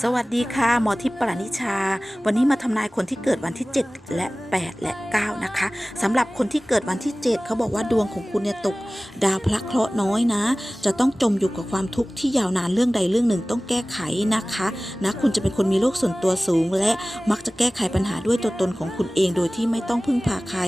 สวัสดีค่ะ หมอทิพย์ปรานิชา วันนี้มาทำนายคนที่เกิดวันที่ 7 และ 8 และ 9 นะคะสำหรับคนที่เกิดวันที่ 7 เขาบอกว่าดวงของคุณเนี่ยตก ดาวพระเคราะห์น้อยนะ จะต้องจมอยู่กับความทุกข์ที่ยาวนานเรื่องใดเรื่องหนึ่งต้องแก้ไขนะคะนะคุณจะเป็นคนมีโลกส่วนตัวสูง และมักจะแก้ไขปัญหาด้วยตัวตนของคุณเองโดยที่ไม่ต้องพึ่งพาใคร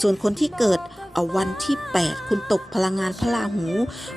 ส่วนคนที่เกิดวันที่ 8 คุณตกพลังงานพระราหู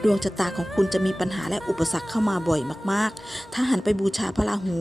ดวงชะตาของคุณจะมีปัญหาและอุปสรรคเข้ามาบ่อยมากๆ ถ้าหันไปบูชาพระราหู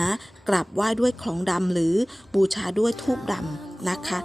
นะกราบไหว้ด้วยของดำหรือบูชาด้วยทูบดำนะคะ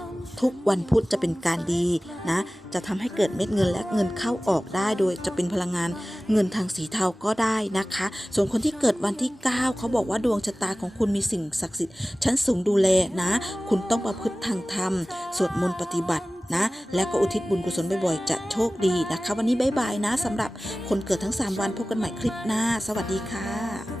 ทุกวันพุธจะเป็นการดีนะ จะทำให้เกิดเม็ดเงินและเงินเข้าออกได้ โดยจะเป็นพลังงานเงินทางสีเทาก็ได้นะคะ ส่วนคนที่เกิดวันที่ 9 เขาบอกว่าดวงชะตาของคุณมีสิ่งศักดิ์สิทธิ์ชั้นสูงดูแลนะ คุณต้องประพฤติทางธรรม สวดมนต์ปฏิบัตินะและก็อุทิศบุญกุศลบ่อยๆ จะโชคดีนะคะ วันนี้บ๊ายบายนะสำหรับคนเกิดทั้ง 3 วันพบกันใหม่คลิปหน้า สวัสดีค่ะ